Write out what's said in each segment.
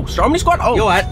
Oh, Stromedy Squad? Oh. Yo, I,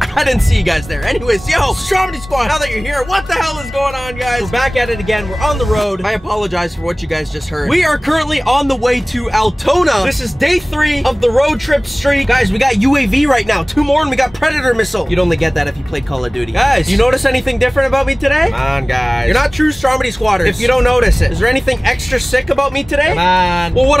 I didn't see you guys there. Anyways, yo, Stromedy Squad, now that you're here, what the hell is going on, guys? We're back at it again. We're on the road. I apologize for what you guys just heard. We are currently on the way to Altona. This is day three of the road trip streak. Guys, we got UAV right now. Two more and we got Predator missile. You'd only get that if you played Call of Duty. Guys, you notice anything different about me today? Come on, guys. You're not true Stromedy Squatters if you don't notice it. Is there anything extra sick about me today? Come on. Well, what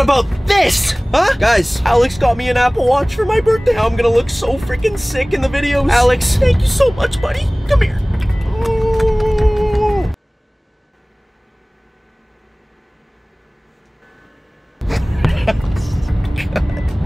about this? Huh? Guys, Alex got me an Apple Watch for my birthday. I'm gonna look so freaking sick in the videos. Alex, thank you so much, buddy. Come here.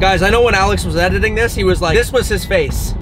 Guys, I know when Alex was editing this, he was like, this was his face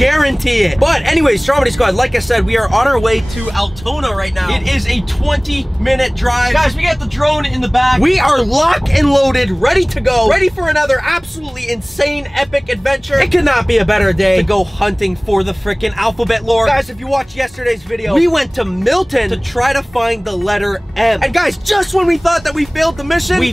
guarantee it. But anyways, Stromedy Squad, like I said, we are on our way to Altona right now. It is a 20 minute drive. Guys, we got the drone in the back. We are locked and loaded, ready to go, ready for another absolutely insane epic adventure. It could not be a better day to go hunting for the freaking alphabet lore. Guys, if you watched yesterday's video, we went to Milton to try to find the letter M. And guys, just when we thought that we failed the mission, we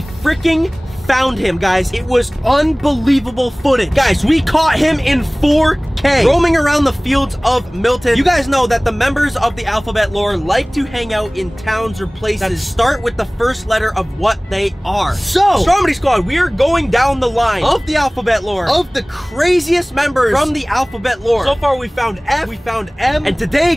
freaking found him, guys. It was unbelievable footage. Guys, we caught him in 4K, roaming around the fields of Milton. You guys know that the members of the alphabet lore like to hang out in towns or places that start with the first letter of what they are. So, Stromedy Squad, we are going down the line of the alphabet lore, of the craziest members from the alphabet lore. So far, we found F, we found M, and today,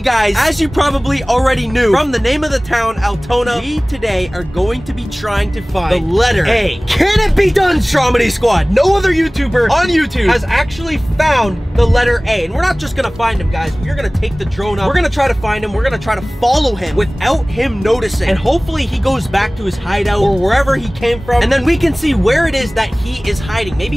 guys, as you probably already knew, from the name of the town, Altona, we today are going to be trying to find the letter A. Can it be done, Stromedy Squad? No other YouTuber on YouTube has actually found the letter A. And we're not just gonna find him, guys. We're gonna take the drone up. We're gonna try to find him. We're gonna try to follow him without him noticing. And hopefully he goes back to his hideout or wherever he came from. And then we can see where it is that he is hiding. Maybe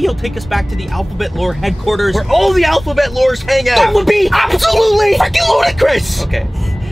he'll take us back to the Alphabet Lore headquarters where all the Alphabet Lores hang out. That would be absolutely freaking ludicrous. Okay.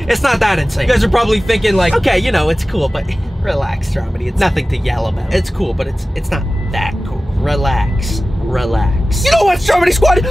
It's not that insane. You guys are probably thinking like, okay, you know, it's cool, but relax, Stromedy. It's nothing to yell about. It's cool, but it's it's not that cool. Relax. Relax. You know what, Stromedy Squad?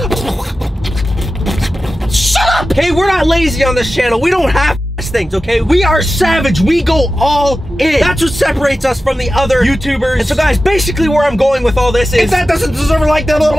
Shut up! Hey, we're not lazy on this channel. We don't have things, okay? We are savage. We go all in. That's what separates us from the other YouTubers. And so, guys, basically where I'm going with all this is... If that doesn't deserve a like... then... If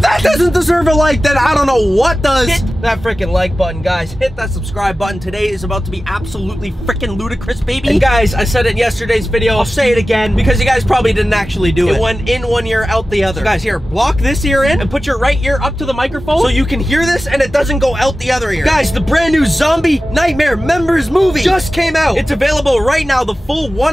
that doesn't deserve a like, then I don't know what does. Hit that freaking like button, guys. Hit that subscribe button. Today is about to be absolutely freaking ludicrous, baby. And guys, I said it in yesterday's video. I'll say it again because you guys probably didn't actually do it. It went in one ear, out the other. So guys, here, block this ear in and put your right ear up to the microphone so you can hear this and it doesn't go out the other ear. Guys, the brand new Zombie Nightmare Members movie just came out. It's available right now, the full one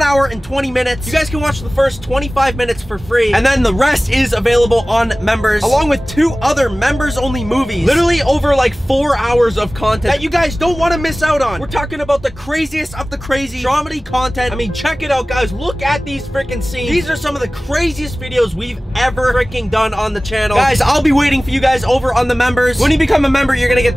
hour and 20 minutes. You guys can watch the first 25 minutes for free and then the rest is available on members along along with two other members only movies. Literally over like four hours of content that you guys don't want to miss out on. We're talking about the craziest of the crazy Stromedy content. I mean, check it out, guys. Look at these freaking scenes. These are some of the craziest videos we've ever freaking done on the channel. Guys, I'll be waiting for you guys over on the members. When you become a member, you're gonna get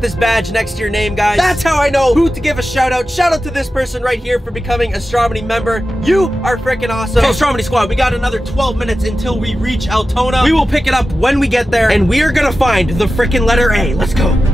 this badge next to your name, guys. That's how I know who to give a shout out. Shout out to this person right here for becoming a Stromedy member. You are freaking awesome. So, Stromedy Squad, we got another 12 minutes until we reach Altona. We will pick it up when we get there there and we are gonna find the freaking letter A. Let's go.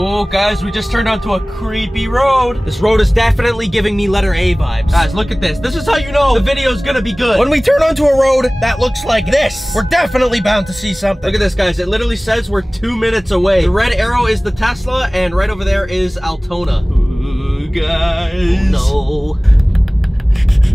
Oh, guys, we just turned onto a creepy road. This road is definitely giving me letter A vibes. Guys, look at this. This is how you know the video is gonna be good. When we turn onto a road that looks like this, we're definitely bound to see something. Look at this, guys. It literally says we're two minutes away. The red arrow is the Tesla, and right over there is Altona. Ooh, guys. Oh, no.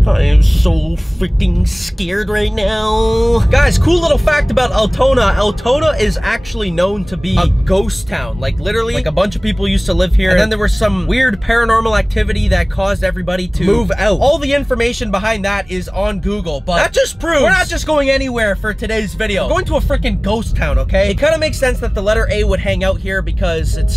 I am so freaking scared right now. Guys, cool little fact about Altona. Altona is actually known to be a ghost town. Like literally, like a bunch of people used to live here. And then there was some weird paranormal activity that caused everybody to move out. All the information behind that is on Google. But that just proves we're not just going anywhere for today's video. We're going to a freaking ghost town, okay? It kind of makes sense that the letter A would hang out here because it's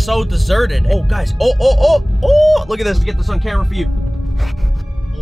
so deserted. Oh, guys. Oh, oh, oh, oh. Look at this. Get this on camera for you.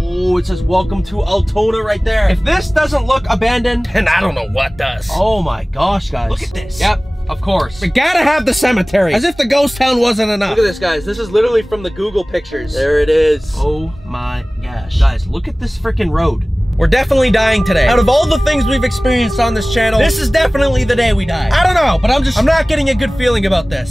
Oh, it says welcome to Altona right there. If this doesn't look abandoned, then I don't know what does. Oh my gosh, guys. Look at this. Yep. Of course. We gotta have the cemetery. As if the ghost town wasn't enough. Look at this, guys. This is literally from the Google pictures. There it is. Oh my gosh. Guys, look at this freaking road. We're definitely dying today. Out of all the things we've experienced on this channel, this is definitely the day we die. I don't know, but I'm just, I'm not getting a good feeling about this.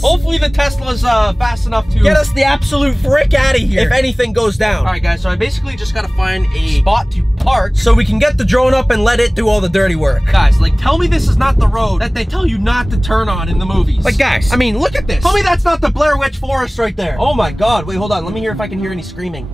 Hopefully the Tesla's uh, fast enough to get us the absolute frick out of here if anything goes down. All right, guys, so I basically just gotta find a spot to park so we can get the drone up and let it do all the dirty work. Guys, like, tell me this is not the road that they tell you not to turn on in the movies. Like, guys, I mean, look at this. Tell me that's not the Blair Witch Forest right there. Oh my God, wait, hold on. Let me hear if I can hear any screaming.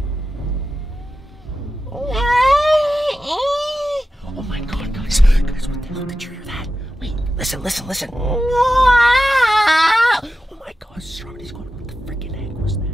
Oh my god, guys. Did you hear that? Wait, listen, listen, listen. Oh my god, Stromedy Squad, what the freaking heck was that?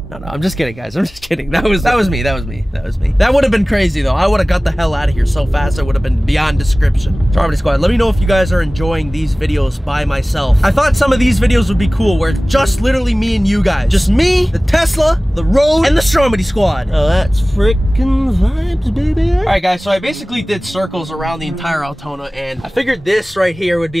No, no, I'm just kidding, guys. I'm just kidding. That was that was me. That was me. That was me. That would have been crazy though. I would have got the hell out of here so fast. It would have been beyond description. Stromedy Squad, let me know if you guys are enjoying these videos by myself. I thought some of these videos would be cool where just literally me and you guys. Just me, the Tesla, the road, and the Stromedy Squad. Oh, that's freaking vibes, baby. All right, guys. So I basically did circles around the entire Altona, and I figured this right here would be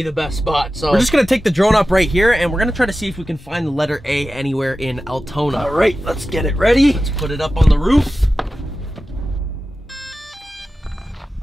the best spot. So we're just gonna take the drone up right here, and we're gonna try to see if we can find the letter A anywhere in Altona. All right, let's get it ready. Let's put it up on the roof.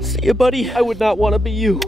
See you, buddy. I would not want to be you.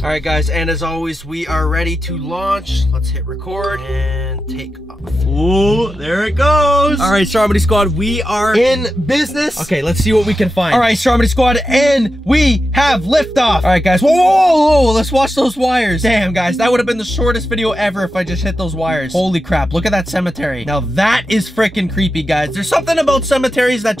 All right, guys, and as always, we are ready to launch. Let's hit record and take off. Ooh, there it goes. All right, Stromedy Squad, we are in business. Okay, let's see what we can find. All right, Stromedy Squad, and we have liftoff. All right, guys, whoa, whoa, whoa, let's watch those wires. Damn, guys, that would have been the shortest video ever if I just hit those wires. Holy crap, look at that cemetery. Now, that is freaking creepy, guys. There's something about cemeteries that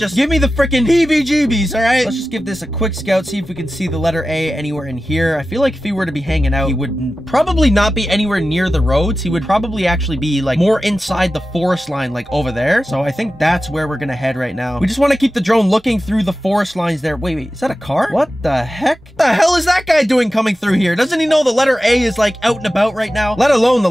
just give me the freaking heebie-jeebies, all right? Let's just give this a quick scout, see if we can see the letter A anywhere in here. I feel like if he were to be hanging out, he would probably not be anywhere near the roads. He would probably actually be like more inside the forest line, like over there. So I think that's where we're gonna head right now. We just want to keep the drone looking through the forest lines there. Wait, wait, is that a car? What the heck? What the hell is that guy doing coming through here? Doesn't he know the letter A is like out and about right now? Let alone the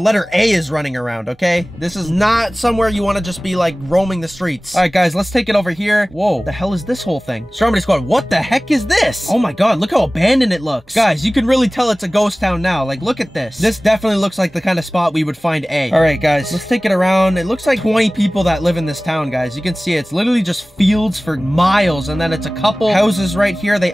letter A is running around, okay? This is not somewhere you want to just be like roaming the streets. All right, guys, let's take it over here. Whoa, the hell is this whole thing? Stromedy Squad, what the heck is this? Oh my God, look how abandoned it looks. Guys, you can really tell it's a ghost town now. Like, look at this. This definitely looks like the kind of spot we would find A. All right, guys, let's take it around. It looks like 20 people that live in this town, guys. You can see it's literally just fields for miles, and then it's a couple houses right here. They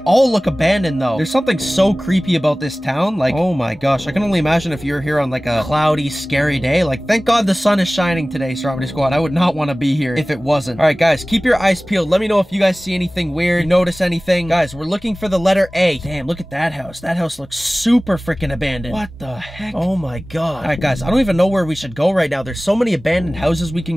all look abandoned, though. There's something so creepy about this town. Like, oh my gosh, I can only imagine if you're here on like a cloudy, scary day. Like, thank God the sun is shining today, Stromedy Squad. I would not want to be here if it wasn't. All right, guys, keep your eyes peeled. Let me know if you guys see anything weird, notice anything. Guys, we're looking for the letter A. Damn, look at that house. That house looks super freaking abandoned. What the heck? Oh my god. All right, guys, I don't even know where we should go right now. There's so many abandoned houses we can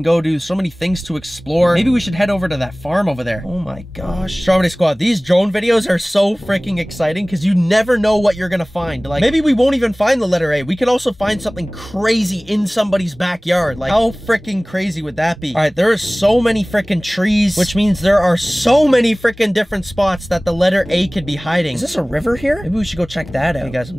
go to, so many things to explore. Maybe we should head over to that farm over there. Oh my gosh. Stromedy Squad, these drone videos are so freaking exciting because you never know what you're gonna find. Like, maybe we won't even find the letter A. We could also find something crazy in somebody's backyard. Like, how freaking crazy would that be? All right, there are so many freaking trees, which means there are so many freaking different spots that the letter A could be hiding. Is this a river here? Maybe we should go check that out. Hey guys, I'm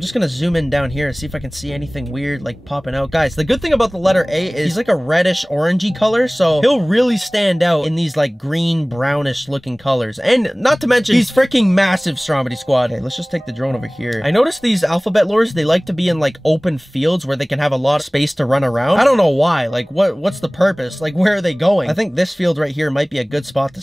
just gonna zoom in down here and see if I can see anything weird like popping out. Guys, the good thing about the letter A is he's like a reddish orangey color, so he'll really stand out in these like green brownish looking colors. And not to mention, he's freaking massive, Stromedy Squad. Okay, let's just take the drone over here. I noticed these alphabet lores, they like to be in like open fields where they can have a lot of space to run around. I don't know why. Like, what? what's the purpose? Like, where are they going? I think this field right here might be a good spot to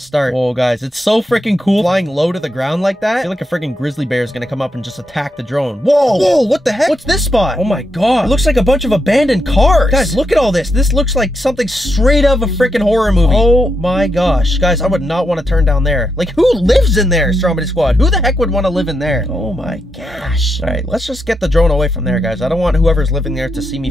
start. Whoa, guys, it's so freaking cool flying low to the ground like that. I feel like a freaking grizzly bear is gonna come up and just attack the drone. Whoa, whoa, what the heck? What's this spot? Oh my god. It looks like a bunch of abandoned cars. Guys, look at all this. This looks like something straight out of a freaking horror movie. Oh my gosh. Guys, I would not want to turn down there. Like, who lives in there, Stromedy Squad? Who the heck would want to live in there? Oh my gosh. All right, let's just get the drone away from there, guys. I don't want whoever's living there to see me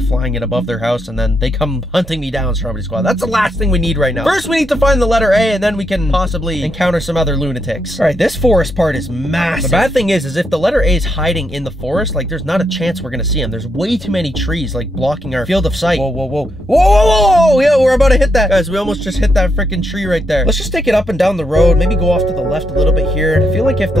flying it above their house and then they come hunting me down, Stromedy Squad. That's the last thing we need right now. First, we need to find the letter A and then we can possibly encounter some other lunatics. All right, this forest part is massive. The bad thing is, is if the letter A is hiding in the forest, like there's not a chance we're gonna see him. There's way too many trees like blocking our field of sight. Whoa, whoa, whoa. Whoa, whoa, whoa, whoa. Yeah, we're about to hit that. Guys, we almost just hit that freaking tree right there. Let's just take it up and down the road. Maybe go off to the left a little bit here. I feel like if the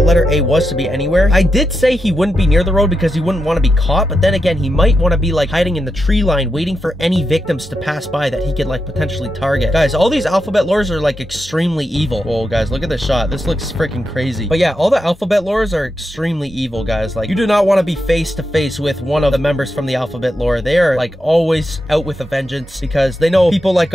letter A was to be anywhere, I did say he wouldn't be near the road because he wouldn't want to be caught. But then again, he might want to be like hiding in the tree line, waiting for any victims to pass by that he could like potentially target. Guys, all these alphabet lores are like extremely evil. Whoa, guys, look at this shot. This looks freaking crazy. But yeah, all the alphabet lores are extremely evil, guys. Like, you do not want want to be face to face with one of the members from the Alphabet lore. They are like always out with a vengeance because they know people like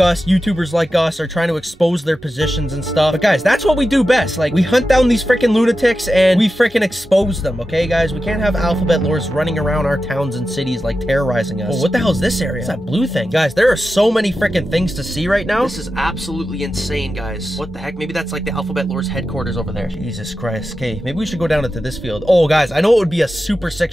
us, YouTubers like us, are trying to expose their positions and stuff. But guys, that's what we do best. Like we hunt down these freaking lunatics and we freaking expose them, okay guys? We can't have Alphabet lores running around our towns and cities like terrorizing us. Well, what the hell is this area? What's that blue thing? Guys, there are so many freaking things to see right now. This is absolutely insane, guys. What the heck? Maybe that's like the Alphabet lore's headquarters over there. Jesus Christ. Okay, maybe we should go down into this field. Oh, guys, I know it would be a super sick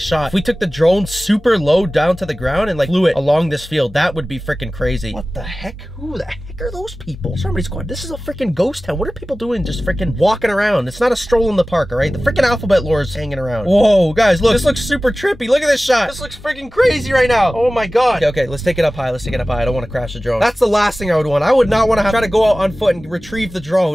shot. If we took the drone super low down to the ground and like flew it along this field, that would be freaking crazy. What the heck? Who the heck are those people? Stromedy squad. This is a freaking ghost town. What are people doing just freaking walking around? It's not a stroll in the park, all right? The freaking alphabet lore is hanging around. Whoa, guys, look. This looks super trippy. Look at this shot. This looks freaking crazy right now. Oh my god. Okay, okay, let's take it up high. Let's take it up high. I don't want to crash the drone. That's the last thing I would want. I would not want to try to go out on foot and retrieve the drone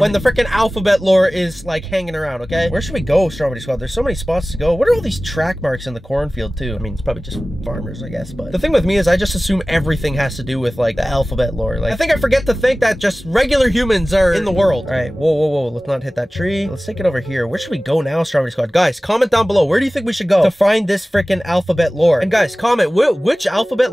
when the freaking alphabet lore is like hanging around, okay? Where should we go, Stromedy Squad? There's so many spots to go. What are all these track marks in the cornfield too? I mean, it's probably just farmers, I guess, but the thing with me is I just assume everything has to do with like the alphabet lore. Like, I think I forget to think that just regular humans are in the world. All right, whoa, whoa, whoa. Let's not hit that tree. Let's take it over here. Where should we go now, Stromedy Squad? Guys, comment down below. Where do you think we should go to find this freaking alphabet lore? And guys, comment wh which alphabet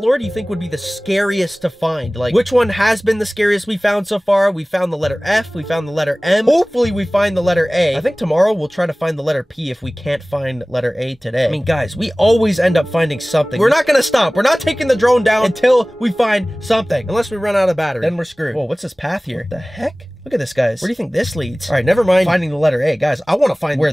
lore do you think would be the scariest to find? Like, which one has been the scariest we found so far? We found the letter F. We found the letter M. Hopefully, we find the letter A. I think tomorrow we'll try to find the letter P if we can't find letter A today. I mean, guys, we always end up finding something. We're not gonna stop. We're not taking the drone down until we find something. Unless we run out of battery. Then we're screwed. Whoa, what's this path here? The heck? Look at this, guys. Where do you think this leads? All right, never mind finding the letter A. Guys, I want to find where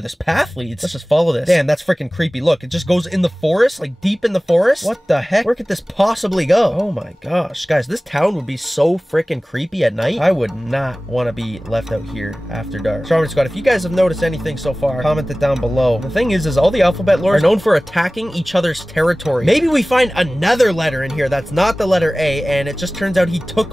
this path leads. Let's just follow this. Damn, that's freaking creepy. Look, it just goes in the forest, like deep in the forest. What the heck? Where could this possibly go? Oh my gosh. Guys, this town would be so freaking creepy at night. I would not want to be left out here after dark. Stromedy Squad, if you guys have noticed anything so far, comment it down below. The thing is, is all the alphabet lores are known for attacking each other's territory. Maybe we find another letter in here that's not the letter A, and it just turns out he took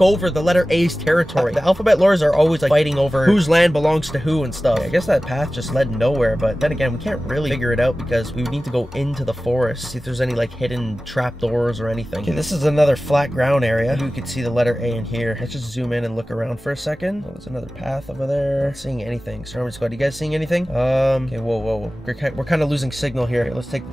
over the letter A's territory. The alphabet lores are always like fighting over whose land belongs to who and stuff. I guess that path just led nowhere, but then again, we can't really figure it out because we would need to go into the forest, see if there's any like hidden trapdoors or anything. Okay, this is another flat ground area. We could see the letter A in here. Let's just zoom in and look around for a second. Oh, there's another path over there. Not seeing anything. Stromedy Squad, you guys seeing anything? Um, okay, whoa, whoa, whoa. We're, we're kind of losing signal here. Okay, let's take the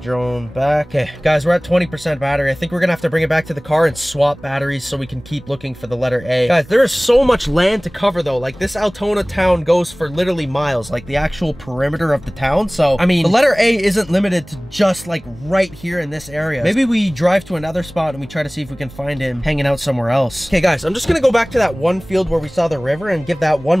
drone back. Okay, guys, we're at 20% battery. I think we're gonna have to bring it back to the car and swap batteries so we can keep looking for the letter A. Guys, there is so much land to cover though. Like this Altona town goes for literally miles, like the actual perimeter of the town. So, I mean, the letter A isn't limited to just like right here in this area. Maybe we drive to another spot and we try to see if we can find him hanging out somewhere else. Okay, guys, I'm just gonna go back to that one field where we saw the river and give that one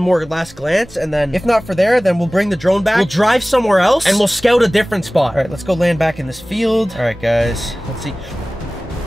more last glance. And then if not for there, then we'll bring the drone back. We'll drive somewhere else and we'll scout a different spot. All right, let's go land back in this field. All right, guys, let's see.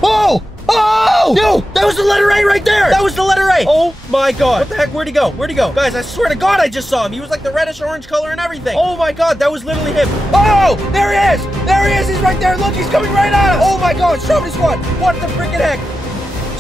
Oh! Oh! Dude, that was the letter A right there! That was the letter A! Oh my god. What the heck? Where'd he go? Where'd he go? Guys, I swear to god I just saw him. He was like the reddish orange color and everything. Oh my god, that was literally him. Oh! There he is! There he is! He's right there! Look, he's coming right at us! Oh my god, Stromedy Squad! What the freaking heck?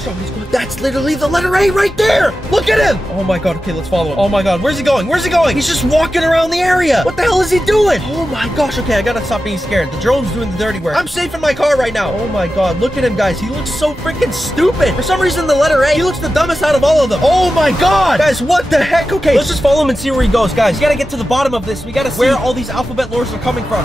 Stromedy Squad, that's literally the letter A right there! Look at him! Oh my god, okay, let's follow him. Oh my god, where's he going? Where's he going? He's just walking around the area! What the hell is he doing? Oh my gosh, okay, I gotta stop being scared. The drone's doing the dirty work. I'm safe in my car right now. Oh my god, look at him, guys. He looks so freaking stupid. For some reason, the letter A, he looks the dumbest out of all of them. Oh my god! Guys, what the heck? Okay, let's just follow him and see where he goes. Guys, we gotta get to the bottom of this. We gotta see where all these alphabet lores are coming from.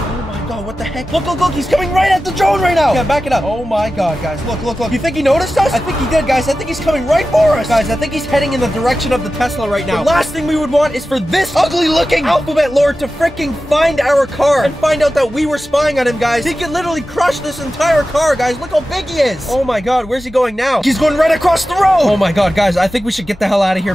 Oh god, what the heck? Look, look, look, he's coming right at the drone right now. Yeah, back it up. Oh my god, guys, look, look, look. You think he noticed us? I think he did, guys. I think he's coming right for us. Guys, I think he's heading in the direction of the Tesla right now. The last thing we would want is for this ugly looking alphabet lore to freaking find our car and find out that we were spying on him, guys. He can literally crush this entire car, guys. Look how big he is. Oh my god, where's he going now? He's going right across the road. Oh my god, guys, I think we should get the hell out of here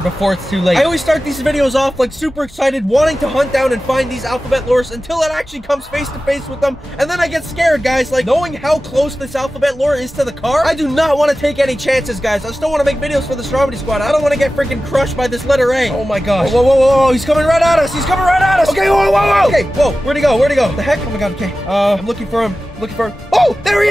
before it's too late. I always start these videos off like super excited, wanting to hunt down and find these alphabet lores until it actually comes face to face with them. And then I get scared, guys. Like knowing how close this alphabet lore is to the car, I do not want to take any chances, guys. I still want to make videos for the Stromedy Squad. I don't want to get freaking crushed by this letter A. Oh my god. Whoa, whoa, whoa, whoa. He's coming right at us. He's coming right at us. Okay, whoa, whoa, whoa. Okay, whoa. Where'd he go? Where'd he go? The heck? Oh my god, okay. Uh, I'm looking for him. Looking for him. Oh, there he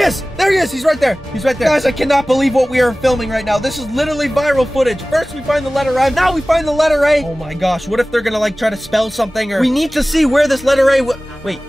is. There he is. He's right there. He's right there. Guys, I cannot believe what we are filming right now. This is literally viral footage. First we find the letter M. Now we find the letter A. Oh my gosh. What if they're gonna like try to spell something or we need to see where this letter A Wait,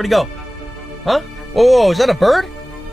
where'd he go? Huh? Whoa, is that a bird?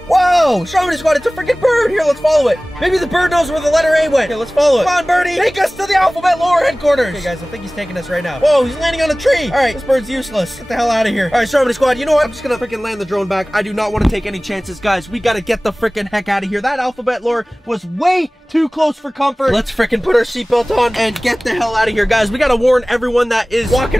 Whoa! Stromedy Squad, it's a freaking bird! Here, let's follow it. Maybe the bird knows where the letter A went. Here, let's follow it. Come on, birdie! Take us to the Alphabet Lore headquarters! Okay, guys, I think he's taking us right now. Whoa, he's landing on a tree! Alright, this bird's useless. Get the hell out of here. Alright, Stromedy Squad, you know what? I'm just gonna freaking land the drone back. I do not want to take any chances, guys. We gotta get the freaking heck out of here. That Alphabet Lore was way too close for comfort. Let's freaking put our seatbelt on and get the hell out of here, guys. We gotta warn everyone that is walking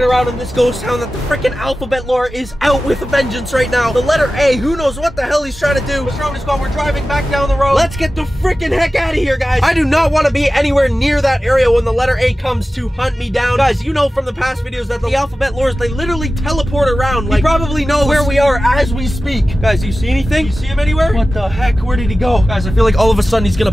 around in this ghost town that the freaking Alphabet Lore is out with a vengeance right now. The letter A, who knows what the hell he's trying to do. Squad, we're driving back down the road. Let's get the freaking heck out of here, guys. I do not want to be anywhere near that area when the letter A comes to hunt me down. Guys, you know from the past videos that the Alphabet Lores, they literally teleport around. Like, he probably know where we are as we speak. Guys, you see anything? You see him anywhere? What the heck? Where did he go? Guys, I feel like all of a sudden he's gonna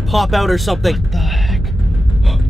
pop out or something. What the heck?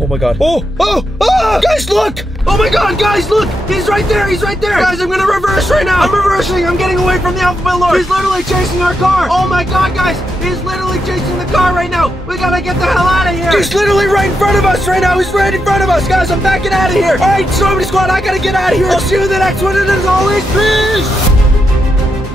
Oh my god. Oh, oh, oh! Guys, look! Oh my god, guys, look! He's right there, he's right there! Guys, I'm gonna reverse right now! I'm reversing, I'm getting away from the Alphabet Lore! He's literally chasing our car! Oh my god, guys! He's literally chasing the car right now! We gotta get the hell out of here! He's literally right in front of us right now! He's right in front of us! Guys, I'm backing out of here! Alright, Stromedy Squad, I gotta get out of here! I'll see you in the next one, and as always, peace!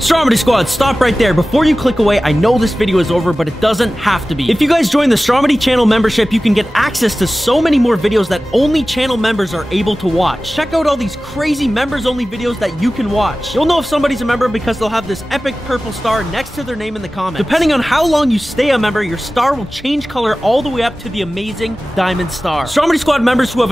Stromedy Squad, stop right there. Before you click away, I know this video is over, but it doesn't have to be. If you guys join the Stromedy channel membership, you can get access to so many more videos that only channel members are able to watch. Check out all these crazy members-only videos that you can watch. You'll know if somebody's a member because they'll have this epic purple star next to their name in the comments. Depending on how long you stay a member, your star will change color all the way up to the amazing diamond star. Stromedy Squad members who have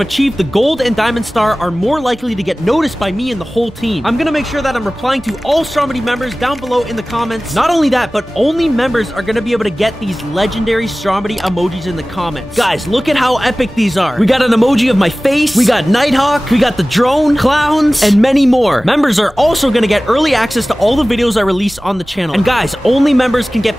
achieved the gold and diamond star are more likely to get noticed by me and the whole team. I'm gonna make sure that I'm replying to all Stromedy members down below in the comments. Not only that, but only members are going to be able to get these legendary Stromedy emojis in the comments. Guys, look at how epic these are. We got an emoji of my face, we got Nighthawk, we got the drone, clowns, and many more. Members are also going to get early access to all the videos I release on the channel. And guys, only members can get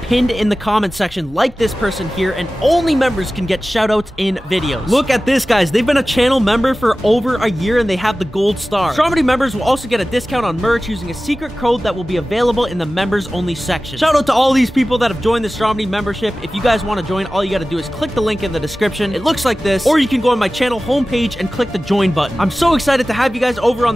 pinned in the comment section like this person here, and only members can get shoutouts in videos. Look at this, guys. They've been a channel member for over a year, and they have the gold star. Stromedy members will also get a discount on merch using a secret code that will be available in the members only section. Shout out to all these people that have joined the Stromedy membership. If you guys want to join, all you got to do is click the link in the description. It looks like this, or you can go on my channel homepage and click the join button. I'm so excited to have you guys over on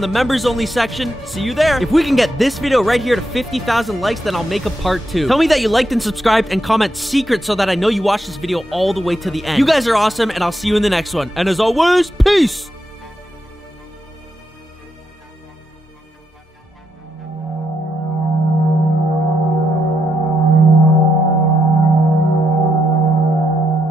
the members only section. See you there. If we can get this video right here to 50,000 likes, then I'll make a part two. Tell me that you liked and subscribed and comment secret so that I know you watched this video all the way to the end. You guys are awesome and I'll see you in the next one. And as always, peace!